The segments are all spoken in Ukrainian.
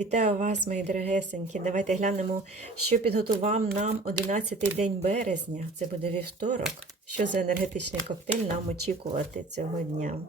Вітаю вас, мої дорогесенькі. Давайте глянемо, що підготував нам 11-й день березня. Це буде вівторок. Що за енергетичний коктейль нам очікувати цього дня?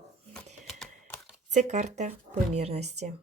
Це карта помірності.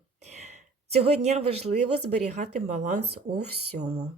Цього дня важливо зберігати баланс у всьому.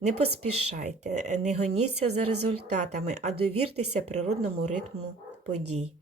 Не поспішайте, не гоніться за результатами, а довіртеся природному ритму подій.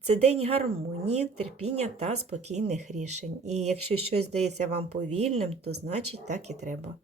Це день гармонії, терпіння та спокійних рішень. І якщо щось здається вам повільним, то значить так і треба.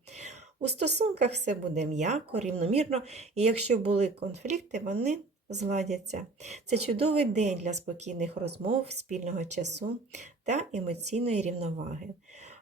У стосунках все буде м'яко, рівномірно, і якщо були конфлікти, вони зладяться. Це чудовий день для спокійних розмов, спільного часу та емоційної рівноваги.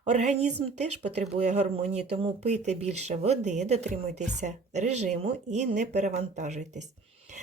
Організм теж потребує гармонії, тому пийте більше води, дотримуйтеся режиму і не перевантажуйтесь.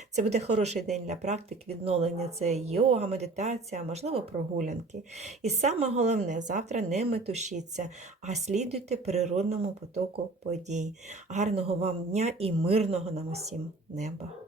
Це буде хороший день для практик відновлення. Це йога, медитація, можливо, прогулянки. І саме головне, завтра не метушіться, а слідуйте природному потоку подій. Гарного вам дня і мирного нам усім неба!